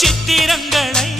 சித்திரங்களை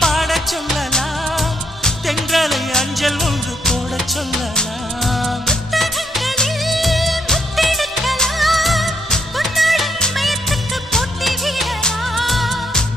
பாடச் சொல்லலாம். தென்றலை அஞ்சல் ஒன்று போடச் சொல்லலாம்.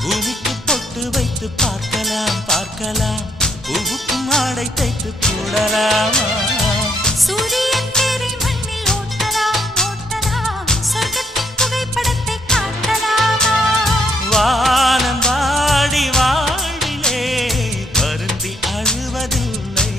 பூமிக்கு பொட்டு வைத்து பார்க்கலாம் பார்க்கலாம். பூவுக்கும் ஆடை தைத்து போடலாமா வணங்குவதில்லை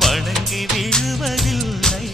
வணங்கி விழுவதில்லை.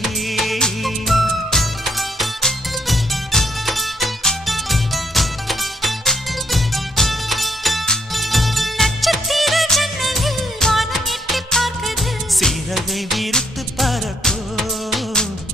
சிறகை விரித்து பறக்கோ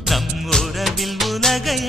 நம் உறவில் உலகை